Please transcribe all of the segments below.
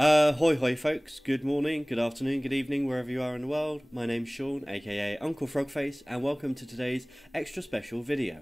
Uh, hoi hoi folks, good morning, good afternoon, good evening, wherever you are in the world. My name's Sean, aka Uncle Frogface, and welcome to today's extra special video.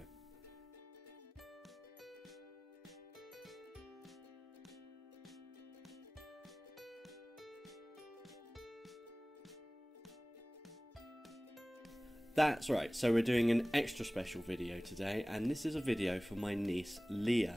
That's right, so we're doing an extra special video today, and this is a video for my niece Lia.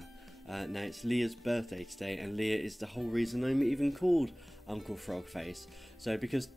Uh, now it's Lia's birthday today, and Lia is the whole reason I'm even called Uncle Frogface. So because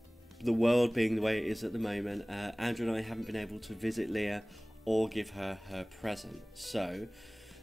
the world being the way it is at the moment, uh, Andrew and I haven't been able to visit Lia or give her her present. So,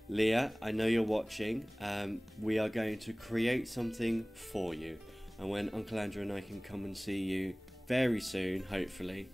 Lia, I know you're watching. Um, we are going to create something for you, and when Uncle Andrew and I can come and see you very soon, hopefully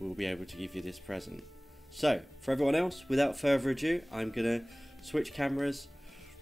we'll be able to give you this present. So, for everyone else, without further ado, I'm going to switch cameras,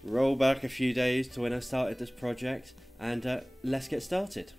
roll back a few days to when I started this project, and uh, let's get started.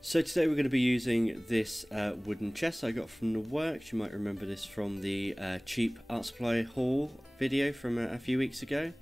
So today we're going to be using this uh, wooden chest I got from the works. You might remember this from the uh, cheap art supply haul video from a, a few weeks ago.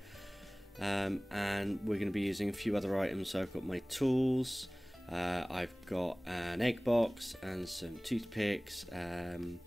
Um, and we're going to be using a few other items. So I've got my tools, uh, I've got an egg box and some toothpicks, um,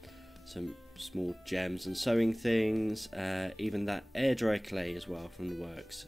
some small gems and sewing things, uh, even that air dry clay as well from the works.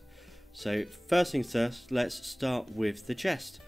So first things first, let's start with the chest.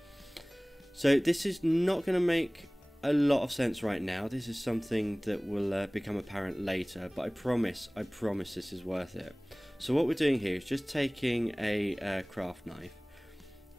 So this is not going to make a lot of sense right now. This is something that will uh, become apparent later, but I promise, I promise this is worth it. So what we're doing here is just taking a uh, craft knife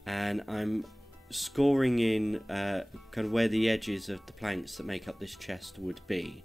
and I'm scoring in uh, kind of where the edges of the planks that make up this chest would be,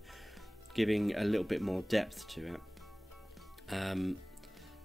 giving a little bit more depth to it. Um,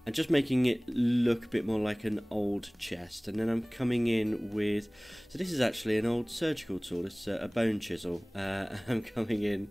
and just making it look a bit more like an old chest. And then I'm coming in with, so this is actually an old surgical tool, it's a, a bone chisel. Uh, I'm coming in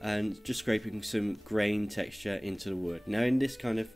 and just scraping some grain texture into the wood. Now in this kind of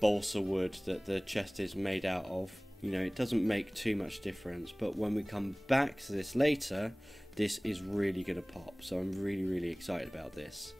balsa wood that the chest is made out of, you know, it doesn't make too much difference. But when we come back to this later, this is really going to pop. So I'm really, really excited about this.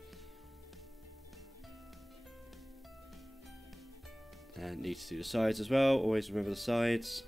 And need to do the sides as well. Always remember the sides.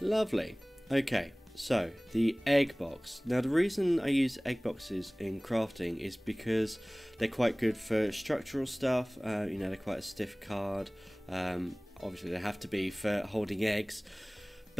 Lovely. Okay, so the egg box. Now the reason I use egg boxes in crafting is because they're quite good for structural stuff. Uh, you know, they're quite a stiff card. Um, obviously, they have to be for holding eggs,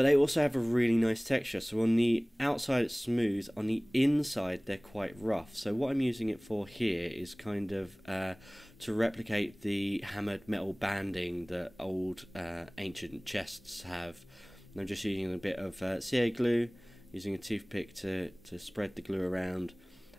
but they also have a really nice texture. So on the outside, it's smooth. On the inside, they're quite rough. So what I'm using it for here is kind of uh, to replicate the hammered metal banding that old uh, ancient chests have. I'm just using a bit of uh, CA glue, using a toothpick to, to spread the glue around,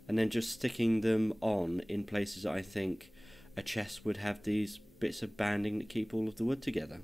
and then just sticking them on in places I think a chest would have these bits of banding that keep all of the wood together.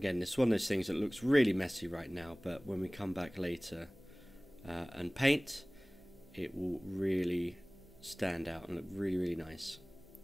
Again, it's one of those things that looks really messy right now, but when we come back later uh, and paint, it will really stand out and look really, really nice.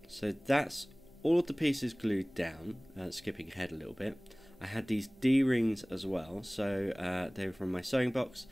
So that's all of the pieces glued down, uh, skipping ahead a little bit. I had these D-rings as well, so uh, they were from my sewing box.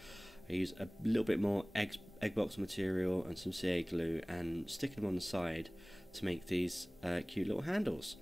I use a little bit more egg, egg box material and some CA glue and stick them on the side to make these uh, cute little handles.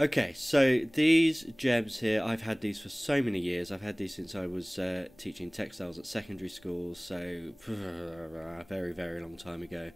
Okay, so these gems here, I've had these for so many years. I've had these since I was uh, teaching textiles at secondary school, so very, very long time ago.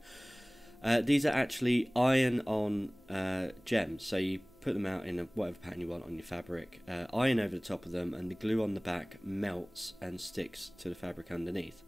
Uh, these are actually iron-on uh, gems, so you put them out in a, whatever pattern you want on your fabric, uh, iron over the top of them, and the glue on the back melts and sticks to the fabric underneath.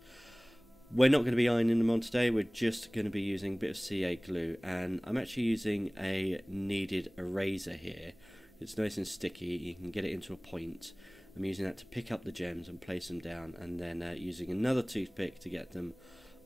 We're not going to be ironing them on today, we're just going to be using a bit of CA glue and I'm actually using a kneaded eraser here. It's nice and sticky, you can get it into a point. I'm using that to pick up the gems and place them down and then uh, using another toothpick to get them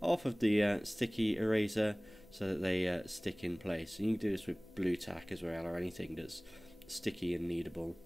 off of the uh, sticky eraser so that they uh, stick in place. And you can do this with Blu Tack as well or anything that's sticky and kneadable.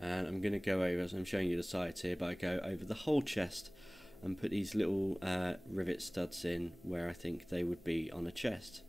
And I'm going to go over, as I'm showing you the sides here, but I go over the whole chest and put these little uh, rivet studs in where I think they would be on a chest.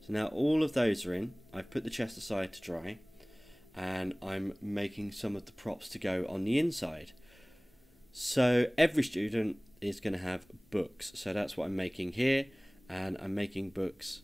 So now all of those are in. I've put the chest aside to dry and I'm making some of the props to go on the inside. So every student is going to have books. So that's what I'm making here and I'm making books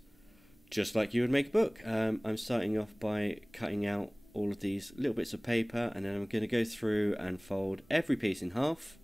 just like you would make a book. Um, I'm starting off by cutting out all of these little bits of paper and then I'm going to go through and fold every piece in half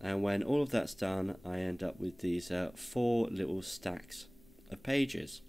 and when all of that's done I end up with these uh, four little stacks of pages.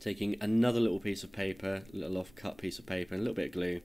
Taking another little piece of paper little off cut piece of paper and a little bit of glue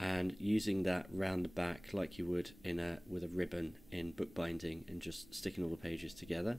and using that round the back like you would in a with a ribbon in bookbinding and just sticking all the pages together.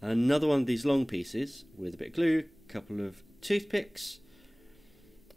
Another one of these long pieces with a bit of glue a couple of toothpicks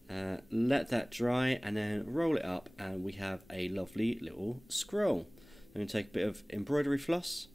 uh, let that dry and then roll it up and we have a lovely little scroll I'm going to take a bit of embroidery floss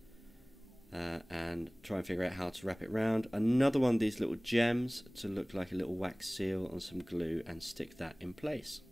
uh, and try and figure out how to wrap it round. Another one of these little gems to look like a little wax seal on some glue and stick that in place.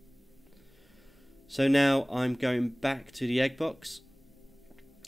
So now I'm going back to the egg box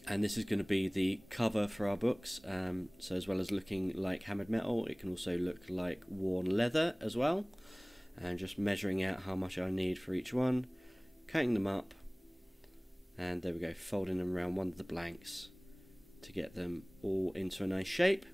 and this is going to be the cover for our books. Um, so as well as looking like hammered metal, it can also look like worn leather as well. And just measuring out how much I need for each one, cutting them up and there we go folding them around one of the blanks to get them all into a nice shape.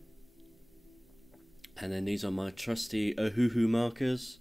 And then these are my trusty Ohuhu markers.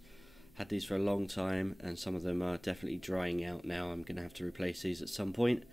Had these for a long time and some of them are definitely drying out now. I'm gonna have to replace these at some point.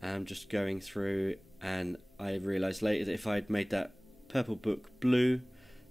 I'm just going through and I realized later that if I'd made that purple book blue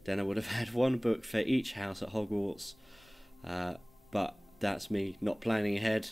then I would have had one book for each house at Hogwarts. Uh, but that's me not planning ahead.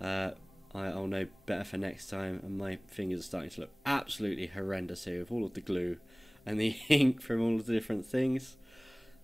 Uh, I, will know better for next time. And my fingers are starting to look absolutely horrendous here with all of the glue and the ink from all of the different things.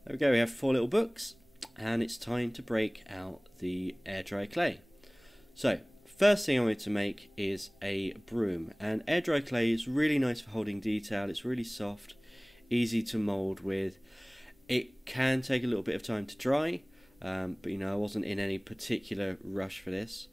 There we go, we have four little books, and it's time to break out the air dry clay. So, first thing I wanted to make is a broom, and air dry clay is really nice for holding detail, it's really soft, easy to mould with. It can take a little bit of time to dry, um, but you know, I wasn't in any particular rush for this.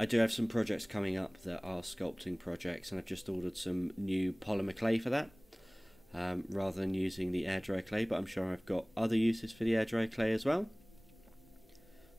I do have some projects coming up that are sculpting projects, and I've just ordered some new polymer clay for that, um, rather than using the air dry clay. But I'm sure I've got other uses for the air dry clay as well.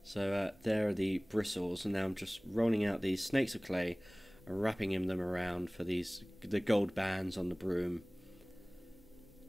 So uh, there are the bristles, and now I'm just rolling out these snakes of clay and wrapping them around for these the gold bands on the broom.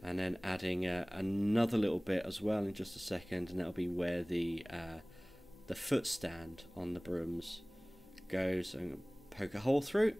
And then adding uh, another little bit as well in just a second, and that'll be where the uh, the foot stand on the brooms goes and poke a hole through.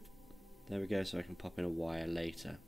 There we go, so I can pop in a wire later.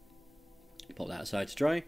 Pop that aside to dry.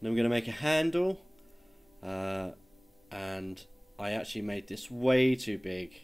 Then I'm going to make a handle. Uh, and I actually made this way too big,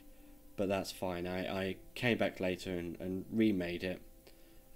but that's fine. I, I came back later and, and remade it.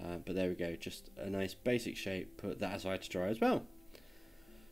Uh, but there we go, just a nice basic shape. Put that aside to dry as well.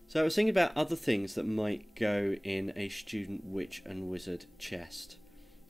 So I was thinking about other things that might go in a student witch and wizard chest.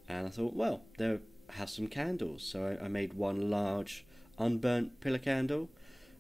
And I thought, well, there have some candles. So I, I made one large unburnt pillar candle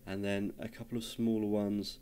and then a couple of smaller ones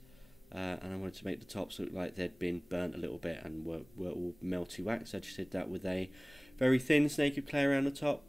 uh, and I wanted to make the tops look like they'd been burnt a little bit and were, were all melty wax. I just did that with a very thin snake of clay around the top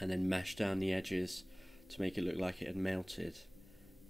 and then mashed down the edges to make it look like it had melted.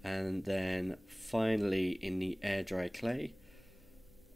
And then finally in the air dry clay,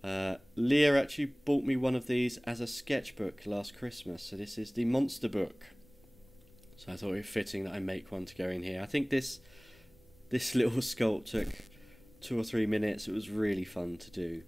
uh, Lia actually bought me one of these as a sketchbook last Christmas. So this is the monster book. So I thought it was fitting that I make one to go in here. I think this this little sculpt took two or three minutes. It was really fun to do.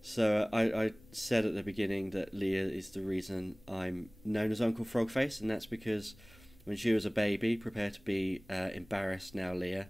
So I, I said at the beginning that Lia is the reason I'm known as Uncle Frogface, and that's because when she was a baby, prepare to be uh, embarrassed now, Lia.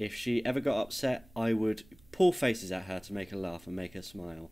If she ever got upset, I would pull faces at her to make her laugh and make her smile.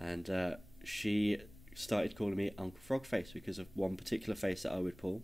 And uh, she started calling me Uncle Frogface because of one particular face that I would pull.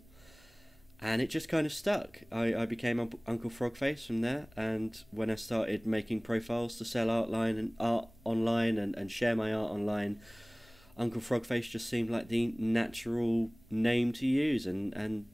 And it just kind of stuck. I, I became Uncle Frogface from there. And when I started making profiles to sell art line and art online and, and share my art online, Uncle Frogface just seemed like the natural name to use. And, and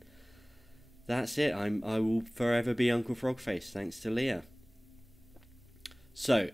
that's it. I'm I will forever be Uncle Frogface thanks to Lia. So,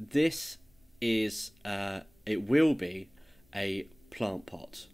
this is, uh, it will be a plant pot.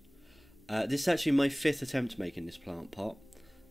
Uh, this is actually my fifth attempt making this plant pot.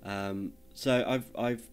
Um, so I've I've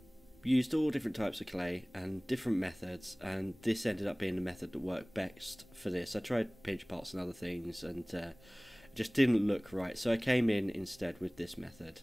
used all different types of clay and different methods, and this ended up being the method that worked best for this. I tried pinch pots and other things, and uh, just didn't look right. So I came in instead with this method,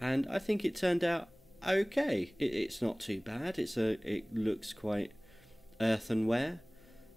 and I think it turned out okay. It, it's not too bad. It's a it looks quite earthenware.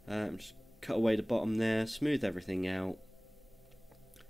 Um, just cut away the bottom there, smooth everything out.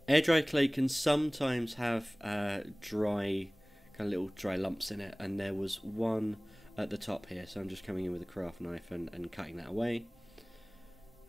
Air dry clay can sometimes have uh, dry kind of little dry lumps in it, and there was one at the top here. So I'm just coming in with a craft knife and, and cutting that away,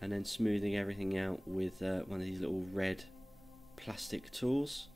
and then smoothing everything out with uh, one of these little red plastic tools,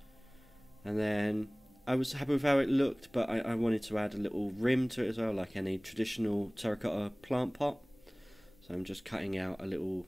and then I was happy with how it looked, but I, I wanted to add a little rim to it as well, like any traditional terracotta plant pot. So I'm just cutting out a little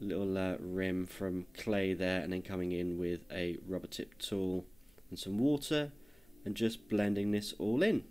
little uh, rim from clay there and then coming in with a rubber tip tool and some water and just blending this all in.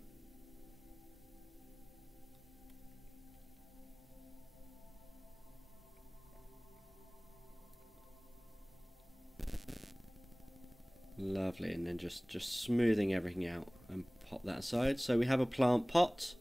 Lovely, and then just, just smoothing everything out and pop that aside. So we have a plant pot,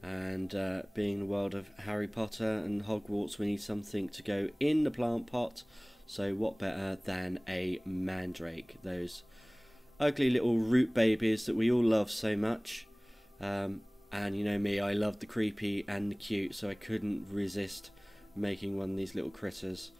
and uh, being the world of Harry Potter and Hogwarts, we need something to go in the plant pot. So what better than a mandrake? Those ugly little root babies that we all love so much. Um, and you know me, I love the creepy and the cute, so I couldn't resist making one of these little critters.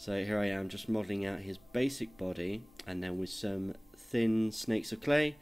So here I am just modelling out his basic body and then with some thin snakes of clay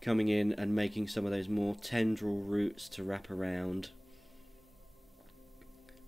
coming in and making some of those more tendril roots to wrap around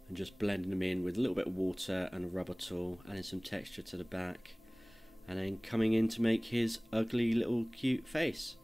and just blending them in with a little bit of water and a rubber tool adding some texture to the back and then coming in to make his ugly little cute face.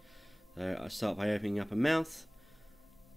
So I start by opening up a mouth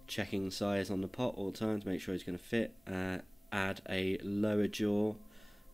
checking size on the pot all the time to make sure he's going to fit uh, add a lower jaw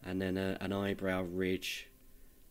and then a, an eyebrow ridge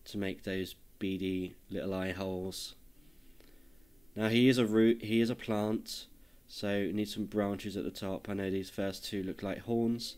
to make those beady little eye holes. Now he is a root, he is a plant, so need some branches at the top. I know these first two look like horns,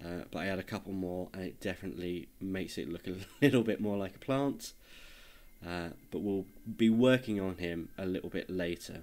uh, but I add a couple more and it definitely makes it look a little bit more like a plant. Uh, but we'll be working on him a little bit later.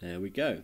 There we go.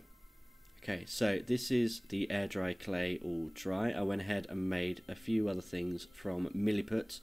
Okay, so this is the air dry clay all dry. I went ahead and made a few other things from Milliput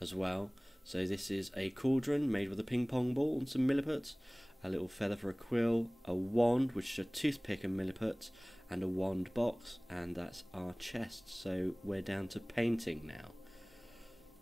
as well. So this is a cauldron made with a ping pong ball and some Milliput, a little feather for a quill, a wand which is a toothpick and Milliput, and a wand box, and that's our chest. So we're down to painting now.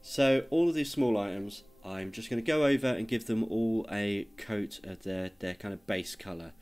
So all of these small items, I'm just going to go over and give them all a coat of their, their kind of base colour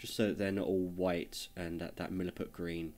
just so that they're not all white and that, that Milliput green.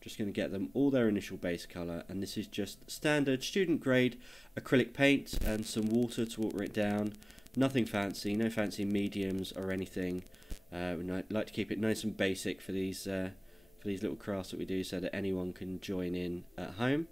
Just going to get them all their initial base colour and this is just standard student grade acrylic paint and some water to water it down. Nothing fancy, no fancy mediums or anything. Uh, we like to keep it nice and basic for these uh, for these little crafts that we do so that anyone can join in at home.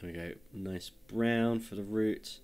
There we go, nice brown for the root.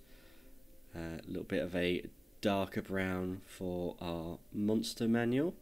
A uh, little bit of a darker brown for our monster manual.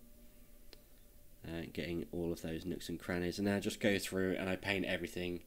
Uh, getting all of those nooks and crannies. And then I just go through and I paint everything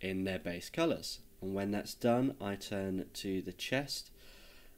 in their base colours. And when that's done I turn to the chest.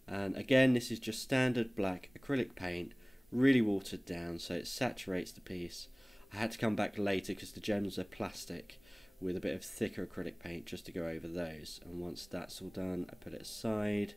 And again this is just standard black acrylic paint really watered down so it saturates the piece. I had to come back later because the gems are plastic with a bit of thicker acrylic paint just to go over those. And once that's all done I put it aside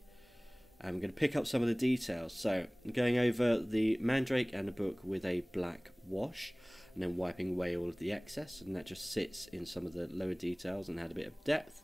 I'm going to pick up some of the details. So I'm going over the Mandrake and the book with a black wash and then wiping away all of the excess and that just sits in some of the lower details and had a bit of depth.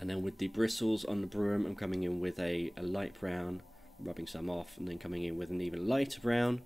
And then with the bristles on the broom I'm coming in with a, a light brown, rubbing some off and then coming in with an even lighter brown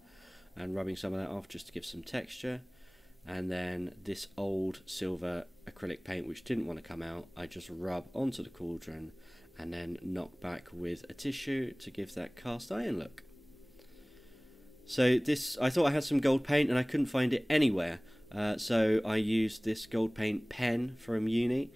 and rubbing some of that off just to give some texture. And then this old silver acrylic paint which didn't want to come out, I just rub onto the cauldron and then knock back with a tissue to give that cast iron look. So this, I thought I had some gold paint and I couldn't find it anywhere. Uh, so I used this gold paint pen from uni.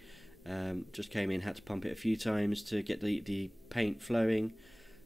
Um, just came in, had to pump it a few times to get the, the paint flowing.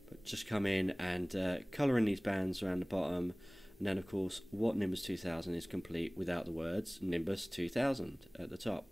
But just come in and uh, colour in these bands around the bottom. And then of course, what Nimbus 2000 is complete without the words Nimbus 2000 at the top.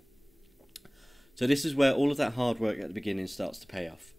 So this is where all of that hard work at the beginning starts to pay off.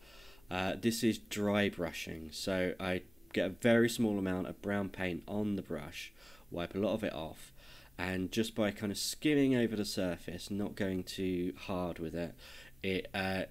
Uh, this is dry brushing. So I get a very small amount of brown paint on the brush, wipe a lot of it off, and just by kind of skimming over the surface, not going too hard with it, it uh,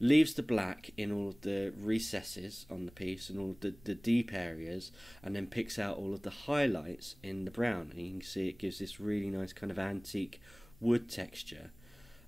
leaves the black in all of the recesses on the piece and all the, the deep areas and then picks out all of the highlights in the brown and you can see it gives this really nice kind of antique wood texture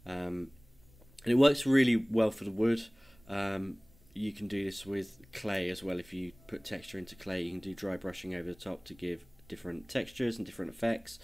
um, and it works really well for the wood. Um, you can do this with clay as well. If you put texture into clay you can do dry brushing over the top to give different textures and different effects.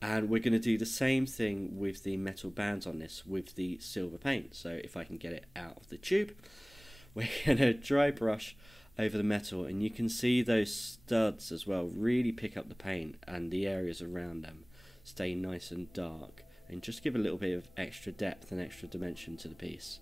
And we're going to do the same thing with the metal bands on this with the silver paint. So if I can get it out of the tube we're going to dry brush over the metal. And you can see those studs as well really pick up the paint and the areas around them stay nice and dark and just give a little bit of extra depth and extra dimension to the piece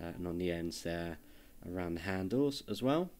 uh, and on the ends there around the handles as well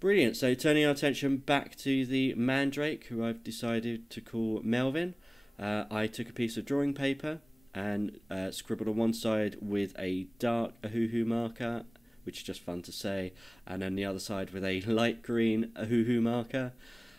Brilliant. So turning our attention back to the Mandrake, who I've decided to call Melvin. Uh, I took a piece of drawing paper and uh, scribbled on one side with a dark Ohuhu marker, which is just fun to say, and on the other side with a light green Ohuhu marker.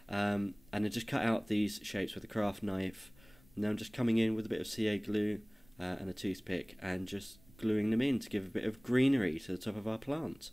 Um, and I just cut out these shapes with a craft knife. Now I'm just coming in with a bit of CA glue uh, and a toothpick and just gluing them in to give a bit of greenery to the top of our plant.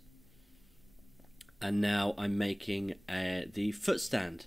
And now I'm making uh, the footstand.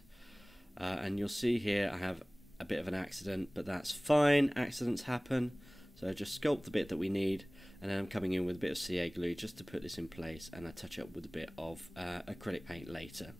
uh, and you'll see here I have a bit of an accident but that's fine. Accidents happen. So I just sculpt the bit that we need and then I'm coming in with a bit of CA glue just to put this in place and I touch up with a bit of uh, acrylic paint later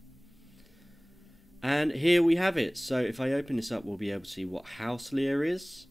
and here we have it so if I open this up we'll be able to see what house Lia is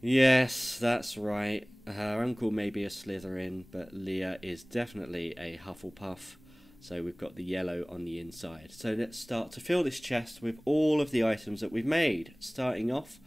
yes that's right her uncle may be a Slytherin, but Lia is definitely a Hufflepuff. So we've got the yellow on the inside. So let's start to fill this chest with all of the items that we've made. Starting off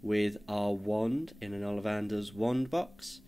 with our wand in an Ollivander's wand box.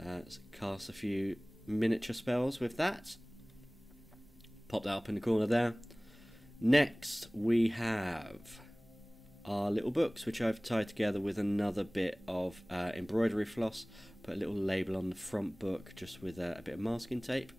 Uh, let's cast a few miniature spells with that. Pop that up in the corner there. Next we have our little books, which I've tied together with another bit of uh, embroidery floss. Put a little label on the front book just with a bit of masking tape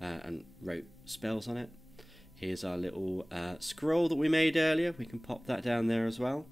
uh, and wrote spells on it. Here's our little uh, scroll that we made earlier. We can pop that down there as well.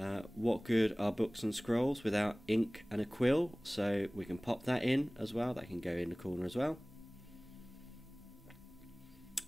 Uh, what good are books and scrolls without ink and a quill? So we can pop that in as well. That can go in the corner as well.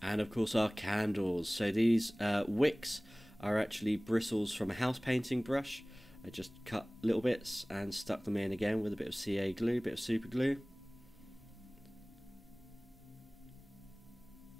And of course our candles. So these uh, wicks are actually bristles from a house painting brush. I just cut little bits and stuck them in again with a bit of CA glue, a bit of super glue.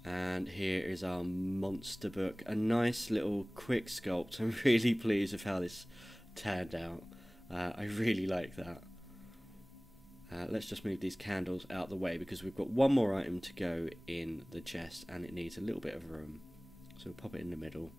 and here is our monster book a nice little quick sculpt I'm really pleased with how this turned out uh, I really like that uh, let's just move these candles out the way because we've got one more item to go in the chest and it needs a little bit of room. So we'll pop it in the middle.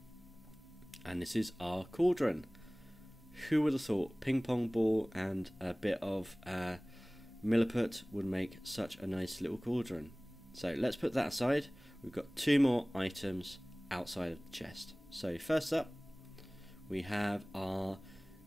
And this is our cauldron. Who would have thought ping pong ball and a bit of uh, milliput would make such a nice little cauldron? So let's put that aside. We've got two more items outside of the chest. So first up, we have our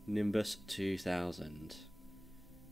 Nimbus 2000.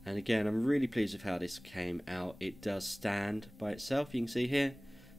And again, I'm really pleased with how this came out. It does stand by itself. You can see here,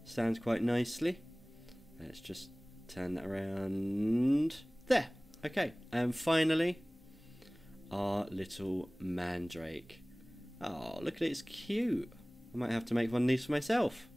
stands quite nicely. Let's just turn that around. There. Okay. And finally, our little mandrake. Oh, look at it. It's cute. I might have to make one of these for myself.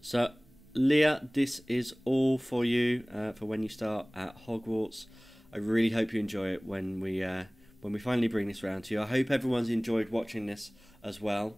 So, Lia, this is all for you uh, for when you start at Hogwarts. I really hope you enjoy it when we uh, when we finally bring this round to you. I hope everyone's enjoyed watching this as well.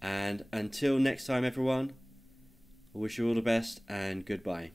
And until next time, everyone, I wish you all the best and goodbye.